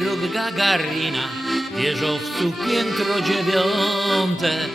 lub Gagarina, w wieżowcu piętro dziewiąte.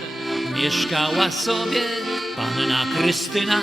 Mieszkała sobie panna Krystyna,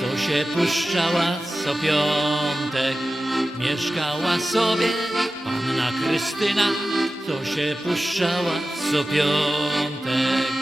co się puszczała co piątek. Mieszkała sobie panna Krystyna, co się puszczała co piątek.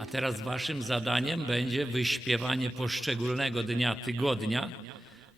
A teraz waszym zadaniem będzie wyśpiewanie poszczególnego dnia tygodnia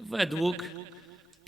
według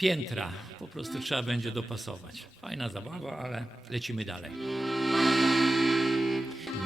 piętra. Po prostu trzeba będzie dopasować. Fajna zabawa, ale lecimy dalej.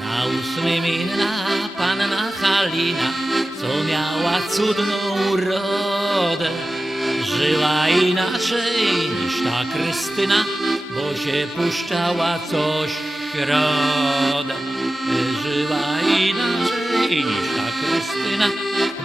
Na ósmym inna panna Halina, co miała cudną urodę. Żyła inaczej niż ta Krystyna, bo się puszczała co środę. Żyła inaczej niż ta Krystyna,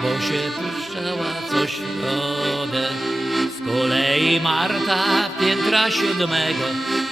bo się puszczała co środę. Z kolei Marta piętra siódmego,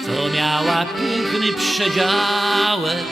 co miała piękny przedziałek,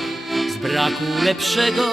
z braku lepszego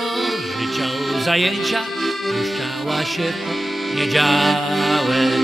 życia zajęcia puszczała się w poniedziałek.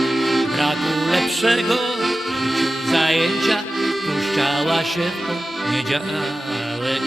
Z braku lepszego życiu zajęcia puszczała się w poniedziałek.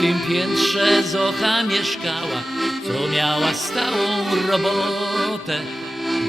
Piątym piętrze Zocha mieszkała, co miała stałą robotę,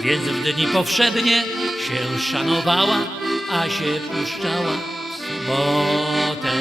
więc w dni powszednie się szanowała, a się puszczała w sobotę.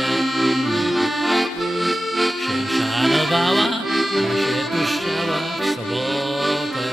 Się szanowała, a się puszczała w sobotę.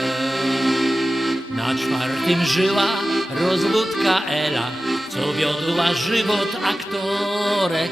Na czwartym żyła rozwódka Ela, co wiodła żywot aktorek.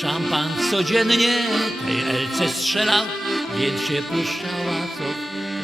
Szampan codziennie tej Elce strzelał, więc się puszczała co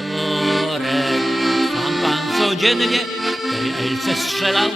wtorek. Szampan codziennie tej Elce strzelał,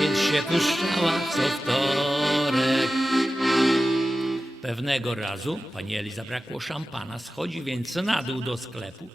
więc się puszczała co wtorek. Pewnego razu pani Eli zabrakło szampana, schodzi więc na dół do sklepu.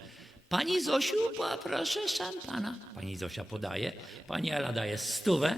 Pani Zosiu, poproszę szampana. Pani Zosia podaje, pani Ela daje stówę,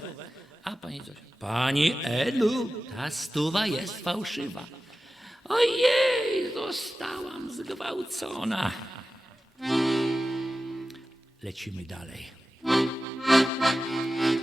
a pani Zosia. Pani Elu, ta stuwa jest fałszywa. Ojej, zostałam zgwałcona. Lecimy dalej.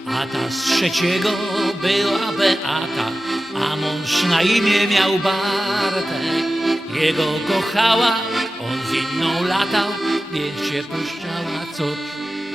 A ta z trzeciego była Beata, a mąż na imię miał Bartek. Jego kochała, on z inną latał, więc się puszczała co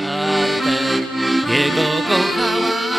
czwartek. Jego kochała,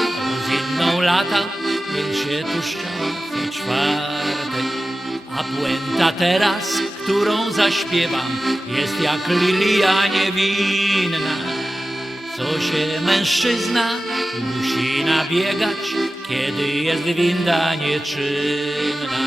latał, więc się puszczała co czwartek. A puenta teraz, którą zaśpiewam, jest jak lilia niewinna. Co się mężczyzna musi nabiegać, kiedy jest winda nieczynna.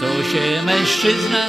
Co się mężczyzna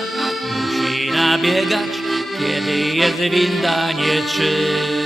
musi nabiegać, kiedy jest winda nieczynna.